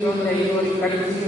ಇನ್ನೊಂದು ಐದುವರೆಗೆ ಕಟ್ಟಿಸಿ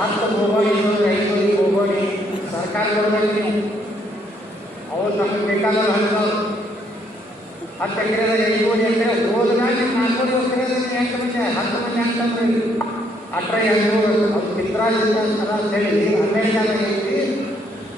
ಹತ್ತು ಹೋಗೋಡಿ ಇನ್ನೊಂದು ಐದುವರೆಗೆ ಹೋಗೋಡಿ ಸರ್ಕಾರ ನಮಗೆ ಬೇಕಾದ್ರೆ ಹತ್ತು ಹತ್ತು ಎಕರೆದಾಗ ಐದುವರೆ ಎಕರೆ ಎಂಟು ಹತ್ತು ಮಂದಿ ಅಂತಂದ್ರಿ ಅಟ್ರ ಎರಡು ಅದು ಅಂತಾರ ಅಂತ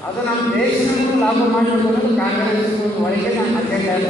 ಅದು ನಮ್ಮ ದೇಶವನ್ನು ಲಾಭ ಮಾಡಬೇಕು ಕಾಂಗ್ರೆಸ್ ಒಳಗೆ ನಾನು ಅಜೆಂಡ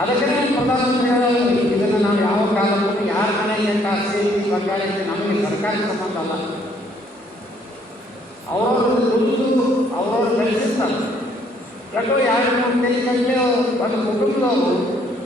ಅದಕ್ಕೆ ಪ್ರಧಾನಮಂತ್ರಿ ಹೇಳೋದು ಇದನ್ನು ನಾವು ಯಾವ ಕಾಲಕ್ಕೂ ಯಾರ ಮನೆಯಲ್ಲಿ ಬಂಗಾರ ಐತಿ ನಮಗೆ ಸರ್ಕಾರಿ ಸಂಬಂಧ ಅಲ್ಲ. ಅವರವರು ದುಡ್ಡು ಅವರವರು ಬೆಳೆಸಿರ್ತಾರೆ ಯಾಕೋ ಯಾರು ತಿಂಗಳಲ್ಲಿ ಒಂದು ಕುಟುಂಬದವರು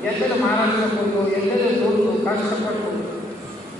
ಎಲ್ಲರೂ ಮಾರಾಟ ಕೊಡ್ತೋ ಎಲ್ಲರೂ ದುಡ್ಡು ಕಷ್ಟಪಟ್ಟು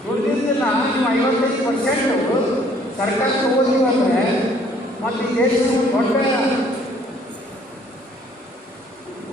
ದುಡ್ಡಿದ್ದಿಲ್ಲ ನೀವು ಐವತ್ತೈದು ಪರ್ಸೆಂಟ್ ಸರ್ಕಾರಕ್ಕೆ ಹೋಗಿವೆ ಅಂದರೆ ಮತ್ತು ದೇಶದ ದೊಡ್ಡ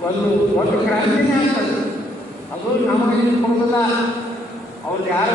ಒಂದು ದೊಡ್ಡ ಕ್ರಾಂತಿನೇ ಆಗ್ತದೆ. ಅದು ನಮಗೆ ಕೊಡೋದಿಲ್ಲ ಅವ್ರು ಯಾರು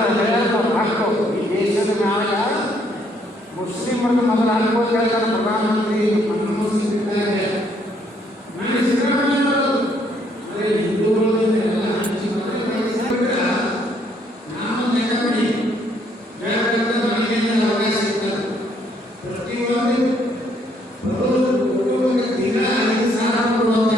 ಹಾಕ್ಬೇಕು ಈ ದೇಶದ ಮ್ಯಾಲ ಮುಸ್ಲಿಮರನ್ನು ಮೊದಲು ಹಾಕ್ಬೋದು ಹೇಳ್ತಾರೆ ಪ್ರಧಾನಮಂತ್ರಿ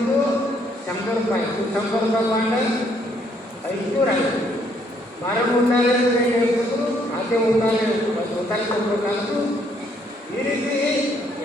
ರೂಪಾಯಿ ಮಾಡಿದ್ದು ಶಂಬರ್ ರೂಪಾಯಿ ಶಂಬರ್ ರೂಪಾಯಿ ಬಾಂಡ ಐದುನೂರ ಐದು. ಮರ ಉಂಟಾಲೆ ಈ ರೀತಿ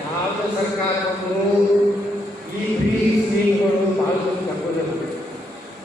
ಯಾವ ಸರ್ಕಾರವನ್ನು ಈ ಫ್ರೀ ಸ್ಕೀಮ್ಗಳು ಪಾಲ್ಗೊಂಡು ತಗೋದಿಲ್ಲ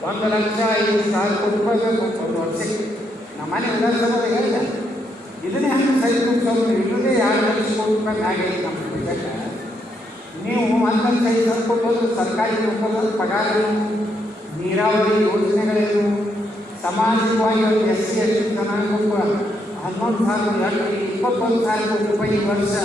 ಒಂದು ಲಕ್ಷ ಐದು ಸಾವಿರ ಕೊಟ್ಟು ರೂಪಾಯಿ ಬೇಕು ಒಂದು ವರ್ಷಕ್ಕೆ. ನಮ್ಮನೆ ವಿಧಾನಸಭೆ ಹೇಳಿದ ಇದನ್ನೇ ಹಂಗೆ ಸರಿ ತುಂಬಿಸೋದು ಯಾರು ಲಕ್ಷ ಕೊಟ್ಟು ರೂಪಾಯಿ ನಮ್ಮ ನೀವು ಹನ್ನೊಂದು ಕೈ ಸಾವಿರ ಸರ್ಕಾರಿ ಒಪ್ಪಂದದ ಪಗಾರನು ನೀರಾವರಿ ಯೋಜನೆಗಳೇನು ಸಾಮಾಜಿಕವಾಗಿ ಒಂದು ಎಸ್ ಸಿ ಎಸ್ ಟಿ ಜನಾಂಗಕ್ಕೂ ಹನ್ನೊಂದು ಸಾವಿರ ಎರಡು ಇಪ್ಪತ್ತೊಂದು ಸಾವಿರ ಕೋಟಿ ರೂಪಾಯಿ ವರ್ಷ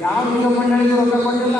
ಯಾವ ನಿಗಮ ಮಂಡಳಿಗೂ ರೊಕ್ಕ ಕೊಟ್ಟಿಲ್ಲ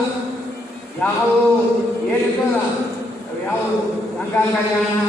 ಯಾವ ಏನಿಲ್ಲ ಯಾವ ಗಂಗಾ ಕಲ್ಯಾಣ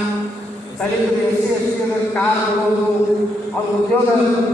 ದಲಿತರು S C S T car ಕೊಡೋದು ಅವ್ರ ಉದ್ಯೋಗ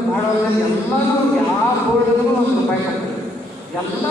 ಮಾಡೋದ್ರಲ್ಲಿ ಎಲ್ಲರೂ ಯಾವ ಬೋರ್ಡ್ಗೂ ಒಂದು ರೂಪಾಯಿ ಕೊಡ್ತಾರೆ ಎಲ್ಲ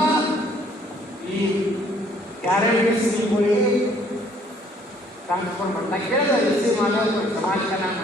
ಈ ಕ್ಯಾರೆಟ್ ಸ್ಕೀಮ್ಗಳಿಗೆ ಟ್ರಾನ್ಸ್ಫರ್ ಮಾಡಿ. ನಾ ಕೇಳಿದೆ, ಎಸ್ ಸಿ ಮಾಧವ ಸಮಾಜ ಕಲ್ಯಾಣ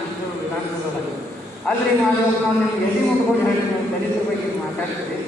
ಅಲ್ಲಿ ನಾವು ನಾನು ಎಲ್ಲಿ ಮುಟ್ಕೊಂಡು ಹೇಳ್ತೀವಿ ದಲಿತ ಬಗ್ಗೆ ಮಾತಾಡ್ತೀವಿ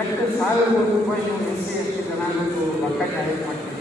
ಎಷ್ಟು ಸಾವಿರ ರೂಪಾಯಿ ನೀವು ಎಸ್ ಸಿ, ಎಸ್ ಟಿ ಜನಾಂಗದ್ದು ರೊಕ್ಕ ಜಾಹಿರ್ ಮಾಡ್ತೀವಿ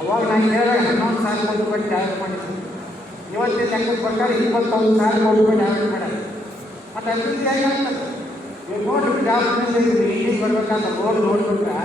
ಅವಾಗ ನಾನು ಹೇಳಿದಾಗ ಹನ್ನೊಂದು ಸಾವಿರ ರೂಪಾಯಿ ಜಾಹಿರ್ ಮಾಡಿದ್ದೀನಿ ಇವತ್ತಿನ ಲೆಕ್ಕದ ಪ್ರಕಾರ ಇಪ್ಪತ್ತೊಂದು ಸಾವಿರ ರೂಪಾಯಿ ಜಾಹಿರ್ ಮಾಡ್ಯಾರ ಮತ್ತು ಅಭಿವೃದ್ಧಿ ಹೇಗಾಗ್ತದೆ ಇವಾಗ ನೋಡಿ ಜಾಬ್ನಲ್ಲಿ ಇಲ್ಲಿ ಬರ್ಬೇಕಂತ ರೋಡ್ ನೋಡ್ಬಿಟ್ರೆ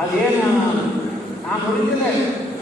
ಅದೇನು? ನಾನು ನೋಡಿದ್ದಿಲ್ಲ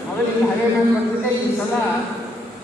ಮೊದಲಿಗೆ ಹಳೆ ಮೇಲೆ ಬರ್ತಿದ್ದೆ, ಈ ಸಲ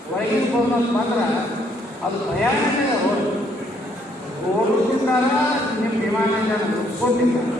ಹೊರಗಿನ ಅಂತ ಅಂದ್ರೆ ಅದು ಭಯಾನಕ ರೋಡ್ ತಿಂದಾರ ನಿಮ್ಮ ವಿಮಾನ ಮುಗಿಸ್ಕೊಂಡಿದ್ದಾರೆ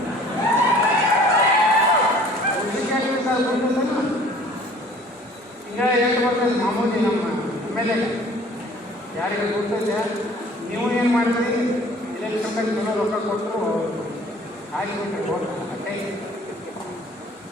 ಈಗ ಎಷ್ಟು ಬರ್ತದೆ ಮಾಮೂಲಿ ನಮ್ಮ ಎಂ ಎಲ್ ಎ ಯಾರಿಗೆ ಗೊತ್ತೈತೆ ನೀವು ಏನು ಮಾಡ್ತೀರಿ ಇಲೆಕ್ಷನ್ದಾಗ ಚಲೋ ರೊಕ್ಕ ಕೊಟ್ಟರು ಹಾಕಿಬಿಟ್ರೆ ಹೋಗ್ತಾರೆ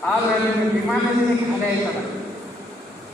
ಆದರೆ ನಿಮಗೆ ವಿಮಾನದಲ್ಲಿ ಖಾಲಿ ಆಯ್ತಲ್ಲ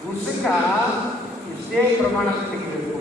ಉಸುಕ ಇಷ್ಟೇ ಪ್ರಮಾಣ ತೆಗಿಬೇಕು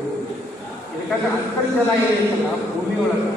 ಯಾಕಂದ್ರೆ ಅಂತರ್ಜಲ ಏನೈತಲ್ಲ ಭೂಮಿ ಒಳಗೆ,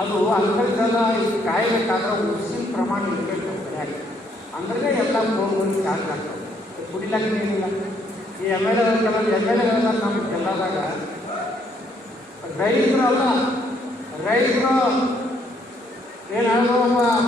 ಅದು ಅಂತರ್ಜಲ ಕಾಯಬೇಕಾದ್ರೆ ಉಸಿನ ಪ್ರಮಾಣ ಇರಬೇಕು ಅಂದ್ರೆ ಎಲ್ಲ ಹೋಗಿ ಚಾರ್ಜ್ ಆಗ್ತವೆ ಕುಡಿಲಕ್ಕೆ ಏನಿಲ್ಲ ಈ M L A M L A ನಮ್ಮ ಜಿಲ್ಲಾದಾಗ ರೈತರಲ್ಲ ರೈತರು ಏನಾದ್ರು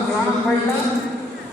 ಪ್ರಾಣ ಪಾಯಿಂಟ್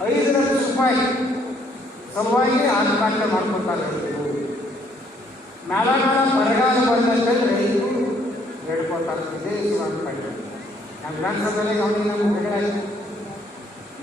ಐದು ಲಕ್ಷ ರೂಪಾಯಿ ಸಲುವಾಗಿ ಆತ್ಮಹತ್ಯೆ ಮಾಡ್ಕೊತಾರೆ ಮ್ಯಾಲ ಬರಗಾಲ ಬಂದಂತೆ ರೈತರು ಹೇಳ್ಕೊತಾರೆ ಇದೇ ಶಿವಾನಪಾಡಿ ನಮ್ಮ ಗ್ರಂಥದಲ್ಲಿ ಅವನಿಗೆ ನಮ್ಮ ಹುಡುಗರಾಗಿ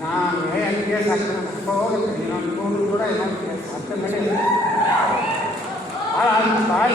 ನಾನು ಹೇಳಿ ಕೇಸ್ ಇನ್ನೊಂದು ಕೂಡ ಇನ್ನೊಂದು ನಡೆಯಲ್ಲ ಭಾಳ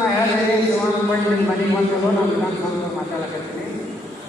ನಾ ಹೇಳಿದೆ ಮಾಡಿ ನಿಮ್ಮ ಮನೆಗೆ ಬಂದು ನಾವು ಗ್ರಂಥ ಮಾತಾಡಕತ್ತೀನಿ.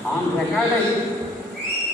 ಅವ್ನ ರೆಕಾರ್ಡ್ ಐತಿ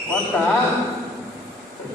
ಒತ್ತ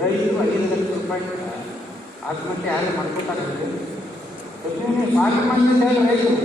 ರೈತರು ಐದು ಲಕ್ಷ ರೂಪಾಯಿ ಆತ್ಮಹತ್ಯೆ ಯಾರು ಮಾಡ್ಕೊತಾರೆ ಹೇಳಿ ರೈತರು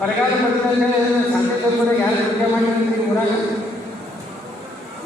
ಬರಗಾಲ ಬಂದಲ್ಲಿ ಸಂದೇಶಪುರ ಯಾರು ಕೃತ್ಯ ಮಾಡಿ ಊರಾಗ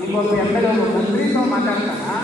ಈಗ ಒಬ್ಬ ಎಂ ಎಲ್ ಒಬ್ಬ ಮಂತ್ರಿ ನಾವು ಮಾತಾಡ್ತಾನ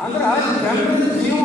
ಅಂದ್ರೆ ಜನರ ಜೀವ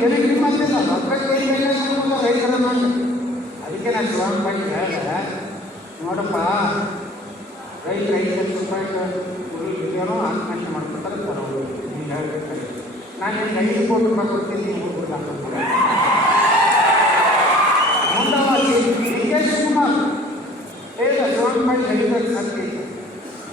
ಏನು ಕಿಮ್ಮತ್ತಿಲ್ಲ ರೊಕ್ಕ ಕೈ ಬೇಕಾಗಿರೋದು ರೈತರ ನೋಡಿ ಅದಕ್ಕೆ ನಾನು ಶಿವಪ್ಪಾಗಿ ಹೇಳಿದೆ ನೋಡಪ್ಪ ರೈತ ಐದು ಲಕ್ಷ ರೂಪಾಯಿ ಏನೋ ಆತ್ಮಹತ್ಯೆ ನೀನು ನಾನು ನಿಮ್ಗೆ ಐದು ಕೋಟಿ ರೂಪಾಯಿ ಕೊಡ್ತೀನಿ ನೀವು ಹುಡುಗ ಮುಂದವಾಗಿ ಡಿ ಕೆ ಶಿವಕುಮಾರ್ ಹೇಳಿದ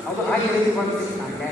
ಅದು ಹಾಗೆ ರೀತಿ ಬರ್ತೀನಿ ನನಗೆ.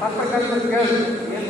ಪತ್ರಕರ್ತರು ಕೇಳಿ ಏನು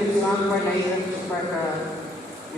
ಪಾಯಿಂಟ್ ಐದು ಲಕ್ಷ ರೂಪಾಯಿ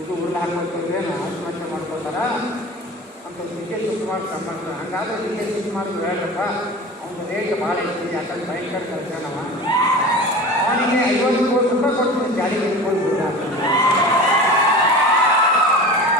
ಇದು ಉಳ್ಳ ಹಾಕೋತಿದ್ರೇನು ಆತ್ಮಹತ್ಯೆ ಮಾಡ್ಕೋತಾರ ಅಂತ ಡಿ ಕೆ ಶಿವಕುಮಾರ್ ಸಂಬಂಧ. ಹಂಗಾದ್ರೆ ಡಿ ಕೆ ಶಿವಕುಮಾರ್ ಹೇಳಪ್ಪ ಅವ್ನ ರೇಟ್ ಭಾಳ ಐತಿ, ಯಾಕಂದ್ರೆ ಭಯಂಕರ ಕೆಲಸನವ ಅವನಿಗೆ ಐವತ್ತು ಕೋಟಿ ರೂಪಾಯಿ ಕೊಟ್ಟು ಜಾರಿಗೆ ಇಟ್ಕೊಂಡು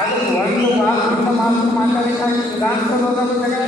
ಅದು ಒಂದು ಮಾತು ಒಂದು ಮಾತು ಮಾತಾಡಲಿಕ್ಕಾಗಿ ವಿಧಾನಸಭೆ ಜಗಳ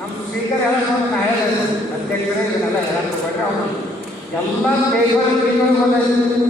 ನಮ್ಮ ಸ್ಪೀಕರ್ ಹೇಳಕ್ ನಾ ಹೇಳಿದೆ ಅಧ್ಯಕ್ಷರೇ ಇದನ್ನೆಲ್ಲ ಹೇಳಕ್ ಹೋಗ್ಬೇಡ್ರಿ ಅವನು ಎಲ್ಲ ಪೇಪರ್ ಪೇಪರ್ ಬಂದಾಯ್ತು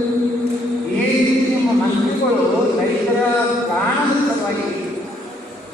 ಈ ರೀತಿ ನಿಮ್ಮ ಮಂತ್ರಿಗಳು ರೈತರ ಪ್ರಾಣದ ಸಲುವಾಗಿ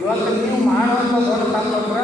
ಇವತ್ತು ನೀವು ಮಾಡುವಂಥ ದೊಡ್ಡ ತಪ್ಪಂದ್ರೆ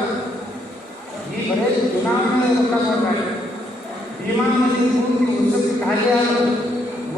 ಈ ಬರೇ ಚುನಾವಣೆ ರೊಕ್ಕ ಕೊಡ್ಬೇಡಿ ವಿಮಾನ ನದಿ ಪೂರ್ತಿ ಉತ್ಸವಕ್ಕೆ ಖಾಲಿ ಆದರು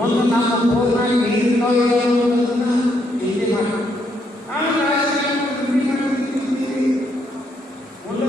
ಒಂದು ನಮ್ಮ ಬೋರ್ನಾಗ ನೀರಿನ ಚಿಂತೆ ಮಾಡಿ ಆಮೇಲೆ ರಾಜಕಾರಣ ದುಡ್ಡು ಮಾಡ್ತಿರ್ತೀವಿ. ಮುಂದೆ